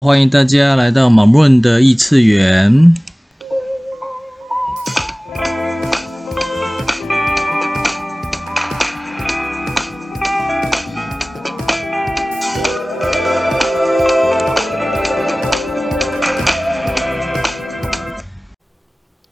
欢迎大家来到马润的异次元。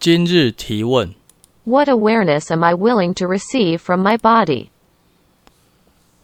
今日提问：What awareness am I willing to receive from my body？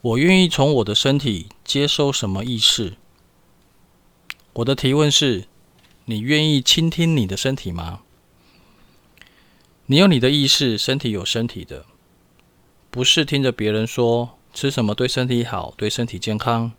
我愿意从我的身体接收什么意识？我的提问是：你愿意倾听你的身体吗？你有你的意识，身体有身体的，不是听着别人说吃什么对身体好，对身体健康，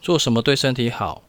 做什么对身体好，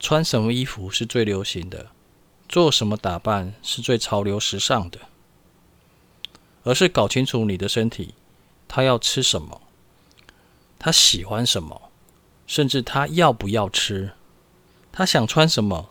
穿什么衣服是最流行的，做什么打扮是最潮流时尚的，而是搞清楚你的身体，他要吃什么，他喜欢什么，甚至他要不要吃。他想穿什么，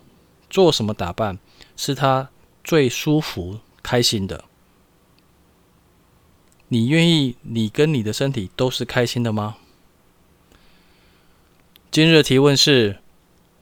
做什么打扮，是他最舒服、开心的。你愿意，你跟你的身体都是开心的吗？今日的提问是：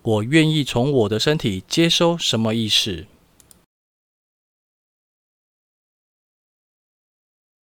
我愿意从我的身体接收什么意识？